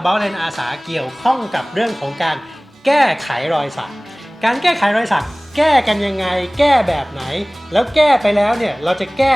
about เลนอาสาเกี่ยวข้องกับเรื่องของการแก้ไขรอยสัก การแก้ไขรอยสัก แก้กันยังไง แก้แบบไหน แล้วแก้ไปแล้วเนี่ยเราจะแก้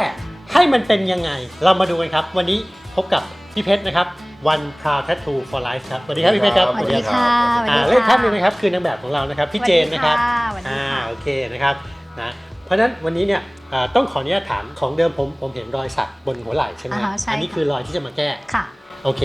ให้มันเป็นยังไง เรามาดูกันครับ วันนี้พบกับพี่เพชรนะครับ One Proud Tattoo for Life ครับสวัสดีครับพี่เพชรครับสวัสดีค่ะสวัสอ่าดีเล่นท่านค่ะหนึงนะครับ คือนางแบบของเรานะครับพี่เจนนะครับสวัสดีอ่าค่ะโอเคนะครับนะเพราะฉะนั้นวันนี้เนี่ยอ่าต้องขออนุญาตถามของเดิมผมผมเห็นรอยสักบนหัวไหล่ใช่ไหมอ่าฮะฮะใช่อันี้ค่ะคือรอยที่จะมาแก้ค่ะโอเค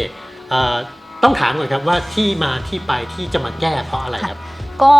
อ่า ต้องถามก่อนครับว่าที่มาที่ไปที่จะมาแก้เพราะอะไรครับ ก็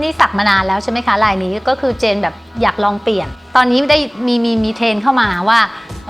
นี่สักมานานแล้วใช่ไหมคะลายนี้ก็คือเจนแบบอยากลองเปลี่ยน ตอนนี้ได้มีมีมีเทรนเข้ามาว่า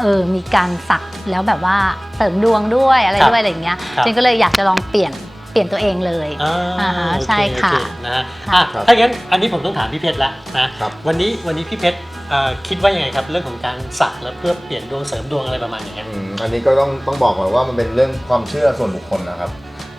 เออมีการสักแล้วแบบว่าเสริมดวงด้วยอะไรครับด้วยอะไรอย่างเงี้ยครับ เจนก็เลยอยากจะลองเปลี่ยนเปลี่ยนตัวเองเลยอ่าอ่าฮะโอเใช่ค่ะ โอเนะฮะค่ะอะครับถ้าอย่างนั้นอันนี้ผมต้องถามพี่เพชรแล้วนะครับ วันนี้วันนี้พี่เพชรเอ่อ คิดว่ายังไงครับเรื่องของการสักแล้วเพื่อเปลี่ยนดวงเสริมดวงอะไรประมาณอย่างเงี้ย อืมอันนี้ก็ต้องต้องบอกก่อนว่ามันเป็นเรื่องความเชื่อส่วนบุคคลนะครับ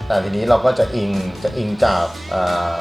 แต่ทีนี้เราก็จะอิงจะอิงจากอ่า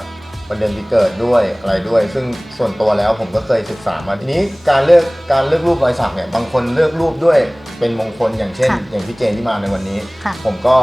ประเด็นที่เกิดด้วยอะไรด้วย ซึ่งส่วนตัวแล้วผมก็เคยศึกษามาทีนี้การเลือกการเลือกรูปรอยสักเนี่ยบางคนเลือกรูปด้วยเป็นมงคลอย่างเช่น ค่ะอย่างพี่เจนที่มาในวันนี้ ค่ะ ผมก็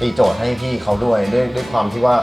ตีโจทย์ให้พี่เขาด้วยด้วยด้วยความที่ว่า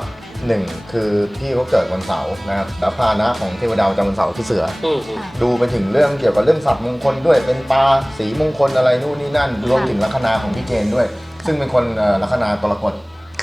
หนึ่งคือพี่เขาเกิดวันเสาร์นะครับแล้วพาหนะของเทวดาประจำวันเสาร์คือเสือ อืมอืมค่ะดูไปถึงเรื่องเกี่ยวกับเรื่องสัตว์มงคลด้วย เป็นปลาสีมงคลอะไรนู่นนี่นั่น รวมถึงลัคนาของพี่เจนด้วย ซึ่งเป็นคนเอ่อลัคนากรกฎ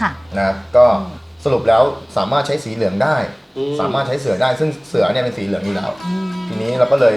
ค่ะ นะครับก็อืมสรุปแล้วสามารถใช้สีเหลืองได้ อืม สามารถใช้เสือได้ ซึ่งเสือเนี่ยเป็นสีเหลืองอยู่แล้ว อืม ทีนี้เราก็เลย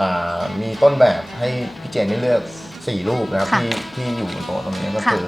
อ่ามีต้นแบบให้พี่เจนได้เลือกสี่รูปนะครับค่ะที่ที่อยู่บนโต๊ะตรงนี้ก็ค่ะคือ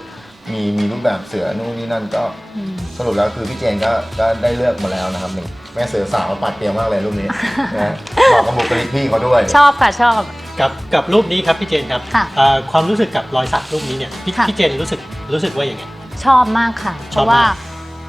มีมีรูปแบบเสือนู่นนี่นั่นก็อืมสรุปแล้วคือพี่เจนก็ก็ได้เลือกมาแล้วนะครับหนึ่งแม่เสือสาวปัดเตรียมมากเลยรูปนี้นะเหมาะกับบุคลิกพี่เขาด้วยชอบค่ะชอบ กับกับรูปนี้ครับพี่เจนครับค่ะเอ่อความรู้สึกกับรอยสักรูปนี้เนี่ยพี่ค่ะ พี่เจนรู้สึกรู้สึกว่าอย่างไง ชอบมากค่ะ เพชอบราะว่า มาก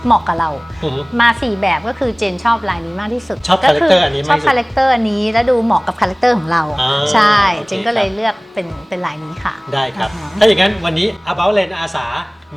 เหมาะกับเรา อือฮึ มาสี่แบบก็คือเจนชอบลายนี้มากที่สุดชอบก็ character อันนี้ชมากอบที่สุดคาแรคเตอร์อันนี้แล้วดูเหมาะกับคาแรคเตอร์ของเรา อ่าใช่ โอเค เจนก็เลยครับเลือกเป็นเป็นลายนี้ค่ะ ได้ครับ อ่าฮะ ถ้าอย่างนั้นวันนี้ about เลนอาสา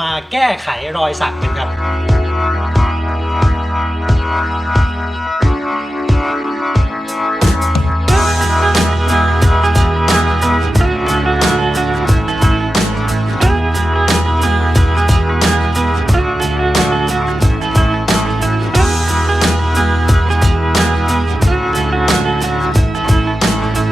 มาแก้ไขรอยสักกันครับ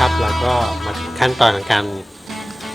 นะครับเราก็มาถึงขั้นตอนของการ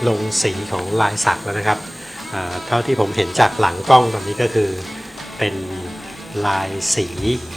ลงสีของลายสักแล้วนะครับเอ่อเท่าที่ผมเห็นจากหลังกล้องตอนนี้ก็คือเป็นลายสี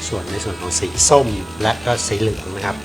ส่วนในส่วนของสีส้มและก็สีเหลืองนะครับ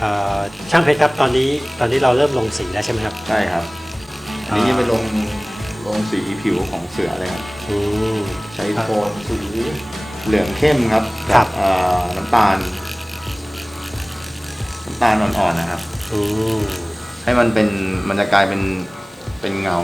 เอ่อช่างเพชรครับตอนนี้ตอนนี้เราเริ่มลงสีแล้วใช่ไหมครับใช่ครับอันนี้เป็นลงลงสีผิวของเสือเลยครับอืมใช้โทนสีเหลืองเข้มครับครับเอ่อน้ำตาลน้ำ ตาลอ่อนๆนะครับ อืมให้มันเป็นมันจะกลายเป็นเป็นเงา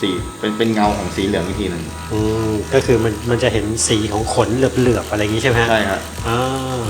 สีเป็นเป็นเงาของสีเหลืองอีกทีหนึ่งอืมก็คือมันมันจะเห็นสีของขนเหลือบๆอะไรอย่างนี้ใช่ไหมฮะใช่ครับ อ่า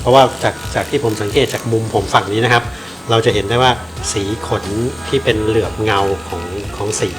เพราะว่าจากจากที่ผมสังเกตจากมุมผมฝั่งนี้นะครับ เราจะเห็นได้ว่าสีขนที่เป็นเหลือบเงาของของสี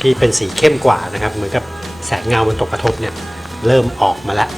ที่เป็นสีเข้มกว่านะครับ เหมือนกับแสงเงามันตกกระทบเนี่ย เริ่มออกมาแล้ว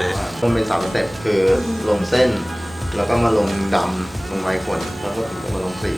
นะ มันเป็นสามสเต็ปคือลงเส้น แล้วก็มาลงดำลงไม้ขนแล้วก็ถึงจะมาลงสี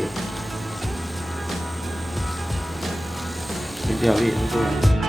นิดเดียวพี่นิดเดี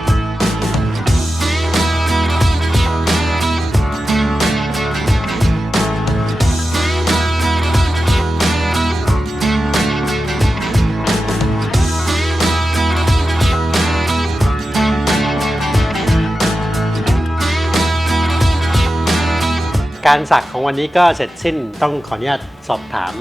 การสักของวันนี้ก็เสร็จสิ้นต้องขออนุญาตสอบถาม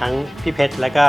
ทั้งพี่เพชรและก็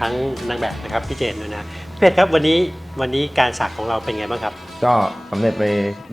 ทั้งนางแบบนะครับพี่เจนด้วยนะพี่เพชรครับวันนี้วันนี้การสักของเราเป็นไงบ้างครับก็สำเร็จไป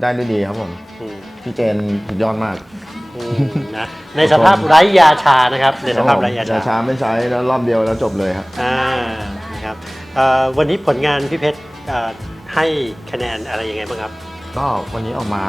ได้ด้วยดีครับผม อืมพี่เจนสุดยอดมากอืมนะในสภาพไร้ยาชานะครับในสภาพไร้ยาช้าชาช้าไม่ใช้แล้วรอบเดียวแล้วจบเลยครับ อ่านะครับเอ่อวันนี้ผลงานพี่เพชรเอ่อให้คะแนนอะไรยังไงบ้างครับ ก็วันนี้ออกมา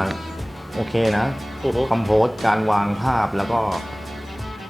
โอเคนะอือฮึ คอมโพสการวางภาพแล้วก็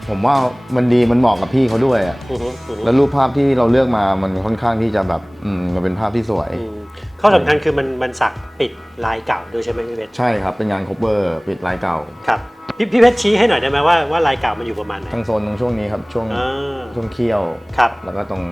ผมว่ามันดีมันเหมาะกับพี่เขาด้วยอะอือฮึอือฮึแล้วรูปภาพที่เราเลือกมามันค่อนข้างที่จะแบบอืมมันเป็นภาพที่สวยอืมข้อสำคัญคือมันมันสักปิดลายเก่าด้วยใช่ไหมพี่เพชรใช่ครับเป็นงานคอเวอร์ปิดลายเก่า ครับพี่พี่เพชรชี้ให้หน่อยได้ไหมว่าว่าลายเก่ามันอยู่ประมาณไหนทั้งโซนตรงช่วงนี้ครับช่วงอ่าช่วงเคี้ยว ครับ แล้วก็ตรง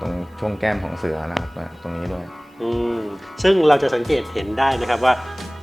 ตรงช่วงแก้มของเสือนะครับตรงนี้ด้วย อืมซึ่งเราจะสังเกตเห็นได้นะครับว่า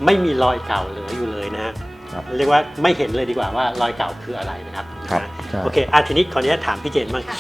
ไม่มีรอยเก่าเหลืออยู่เลยนะฮะ ครับเรียกว่าไม่เห็นเลยดีกว่าว่ารอยเก่าคืออะไรนะครับครับนะใช่ โอเคอาทีนี้ขออนุญาตถามพี่เจนบ้างค่ะ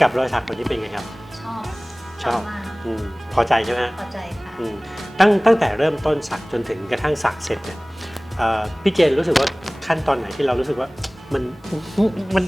กับรอยสักคนนี้เป็นไงครับ ชอบชอบ มากอืมพอใจใช่ไหมฮะพอใจค่ะ อืมตั้งตั้งแต่เริ่มต้นสักจนถึงกระทั่งสักเสร็จเนี่ยเอ่อพี่เจนรู้สึกว่าขั้นตอนไหนที่เรารู้สึกว่ามันมัน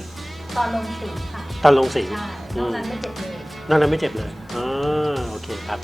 ตอนลงสีค่ะตอนลงสี ใช่นอกนั้นไม่เจ็บเลยนอกนั้นไม่เจ็บเลยอ๋อโอเคครับ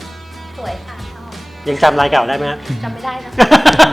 สวยค่ะชอบ ยังจำลายเก่าได้ไหมฮะ จำไม่ได้นะ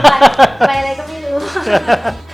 ไปไปอะไรก็ไม่รู้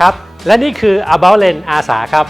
ครับ และนี่คือ About Len อาสาครับ